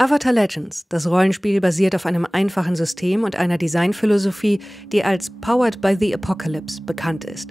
Avatar Legends, das Rollenspiel basiert auf einem einfachen System und einer Designphilosophie, die als Powered by the Apocalypse bekannt ist.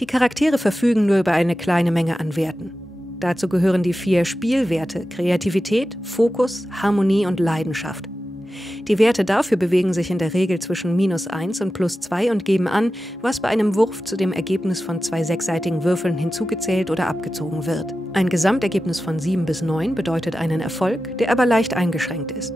Die Charaktere verfügen nur über eine kleine Menge an Werten. Dazu gehören die vier Spielwerte Kreativität, Fokus, Harmonie und Leidenschaft. Die Werte dafür bewegen sich in der Regel zwischen minus 1 und plus 2 und geben an, was bei einem Wurf zu dem Ergebnis von zwei sechsseitigen Würfeln hinzugezählt oder abgezogen wird. Ein Gesamtergebnis von 7 bis 9 bedeutet einen Erfolg, der aber leicht eingeschränkt ist.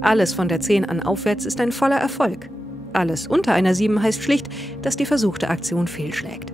Alles von der 10 an aufwärts ist ein voller Erfolg. Alles unter einer 7 heißt schlicht, dass die versuchte Aktion fehlschlägt.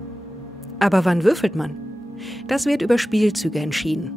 Aber wann würfelt man? Das wird über Spielzüge entschieden.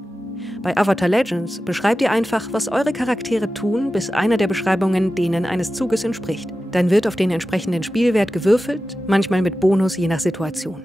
Bei Avatar Legends beschreibt ihr einfach, was eure Charaktere tun, bis einer der Beschreibungen denen eines Zuges entspricht. Dann wird auf den entsprechenden Spielwert gewürfelt, manchmal mit Bonus je nach Situation.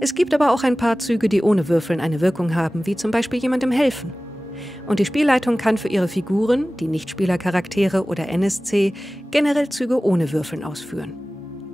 Es gibt aber auch ein paar Züge, die ohne Würfeln eine Wirkung haben, wie zum Beispiel jemandem helfen. Und die Spielleitung kann für ihre Figuren, die Nichtspielercharaktere oder NSC, generell Züge ohne Würfeln ausführen.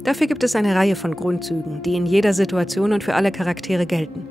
Dafür gibt es eine Reihe von Grundzügen, die in jeder Situation und für alle Charaktere gelten.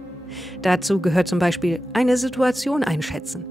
Dazu gehört zum Beispiel eine Situation einschätzen.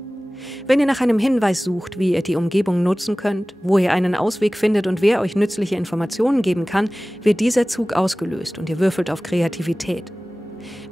Wenn ihr nach einem Hinweis sucht, wie ihr die Umgebung nutzen könnt, wo ihr einen Ausweg findet und wer euch nützliche Informationen geben kann, wird dieser Zug ausgelöst und ihr würfelt auf Kreativität.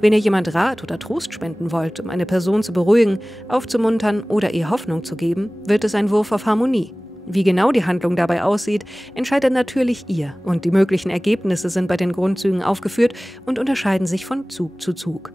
Wenn ihr jemand Rat oder Trost spenden wollt, um eine Person zu beruhigen, aufzumuntern oder ihr Hoffnung zu geben, wird es ein Wurf auf Harmonie. Wie genau die Handlung dabei aussieht, entscheidet natürlich ihr und die möglichen Ergebnisse sind bei den Grundzügen aufgeführt und unterscheiden sich von Zug zu Zug.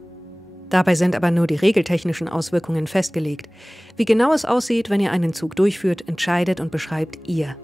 Dabei sind aber nur die regeltechnischen Auswirkungen festgelegt. Wie genau es aussieht, wenn ihr einen Zug durchführt, entscheidet und beschreibt ihr.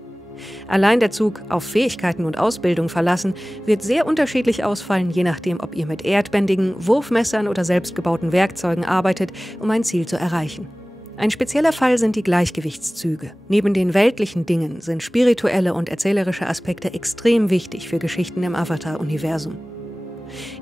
Allein der Zug auf Fähigkeiten und Ausbildung verlassen wird sehr unterschiedlich ausfallen, je nachdem, ob ihr mit erdbändigen, Wurfmessern oder selbstgebauten Werkzeugen arbeitet, um ein Ziel zu erreichen. Ein spezieller Fall sind die Gleichgewichtszüge. Neben den weltlichen Dingen sind spirituelle und erzählerische Aspekte extrem wichtig für Geschichten im Avatar-Universum.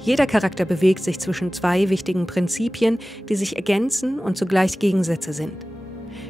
Jeder Charakter bewegt sich zwischen zwei wichtigen Prinzipien, die sich ergänzen und zugleich Gegensätze sind.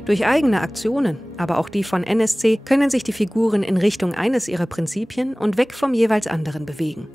Durch eigene Aktionen, aber auch die von NSC, können sich die Figuren in Richtung eines ihrer Prinzipien und weg vom jeweils anderen bewegen.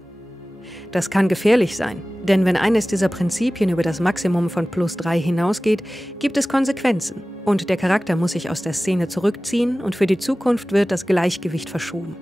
Das kann gefährlich sein, denn wenn eines dieser Prinzipien über das Maximum von plus 3 hinausgeht, gibt es Konsequenzen und der Charakter muss sich aus der Szene zurückziehen und für die Zukunft wird das Gleichgewicht verschoben.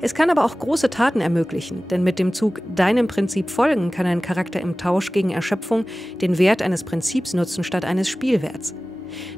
Es kann aber auch große Taten ermöglichen, denn mit dem Zug deinem Prinzip folgen kann ein Charakter im Tausch gegen Erschöpfung den Wert eines Prinzips nutzen statt eines Spielwerts.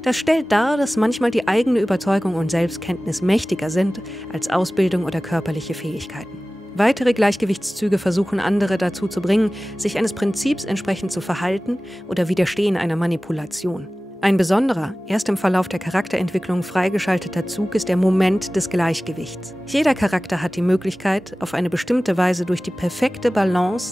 Das stellt dar, dass manchmal die eigene Überzeugung und Selbstkenntnis mächtiger sind als Ausbildung oder körperliche Fähigkeiten. Weitere Gleichgewichtszüge versuchen andere dazu zu bringen, sich eines Prinzips entsprechend zu verhalten oder widerstehen einer Manipulation. Ein besonderer, erst im Verlauf der Charakterentwicklung freigeschalteter Zug ist der Moment des Gleichgewichts. Jeder Charakter hat die Möglichkeit, auf eine bestimmte Weise durch die perfekte Balance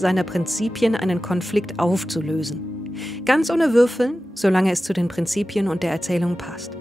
seiner Prinzipien einen Konflikt aufzulösen. Ganz ohne Würfeln, solange es zu den Prinzipien und der Erzählung passt.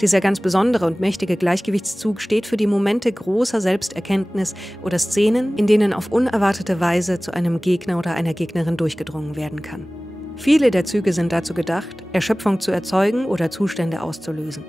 Dieser ganz besondere und mächtige Gleichgewichtszug steht für die Momente großer Selbsterkenntnis oder Szenen, in denen auf unerwartete Weise zu einem Gegner oder einer Gegnerin durchgedrungen werden kann. Viele der Züge sind dazu gedacht, Erschöpfung zu erzeugen oder Zustände auszulösen.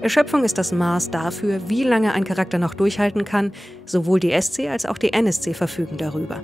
Erschöpfung ist das Maß dafür, wie lange ein Charakter noch durchhalten kann, sowohl die SC als auch die NSC verfügen darüber.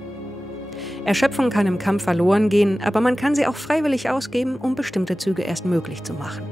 Erschöpfung kann im Kampf verloren gehen, aber man kann sie auch freiwillig ausgeben, um bestimmte Züge erst möglich zu machen.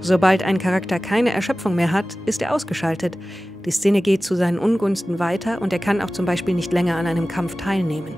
Sobald ein Charakter keine Erschöpfung mehr hat, ist er ausgeschaltet. Die Szene geht zu seinen Ungunsten weiter und er kann auch zum Beispiel nicht länger an einem Kampf teilnehmen.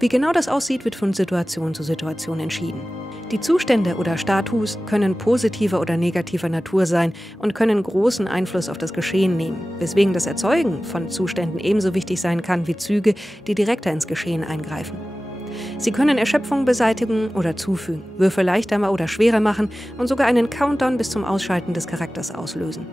Wie genau das aussieht, wird von Situation zu Situation entschieden. Die Zustände oder Status können positiver oder negativer Natur sein und können großen Einfluss auf das Geschehen nehmen, weswegen das Erzeugen von Zuständen ebenso wichtig sein kann wie Züge, die direkter ins Geschehen eingreifen. Sie können Erschöpfung beseitigen oder zufügen, Würfe leichter oder schwerer machen und sogar einen Countdown bis zum Ausschalten des Charakters auslösen.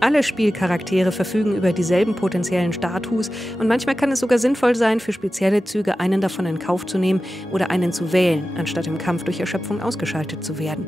Alle Spielcharaktere verfügen über dieselben potenziellen Status und manchmal kann es sogar sinnvoll sein, für spezielle Züge einen davon in Kauf zu nehmen oder einen zu wählen, anstatt im Kampf durch Erschöpfung ausgeschaltet zu werden.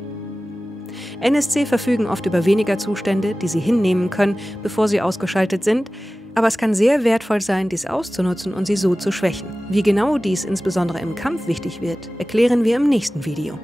NSC verfügen oft über weniger Zustände, die sie hinnehmen können, bevor sie ausgeschaltet sind, aber es kann sehr wertvoll sein, dies auszunutzen und sie so zu schwächen. Wie genau dies insbesondere im Kampf wichtig wird, erklären wir im nächsten Video.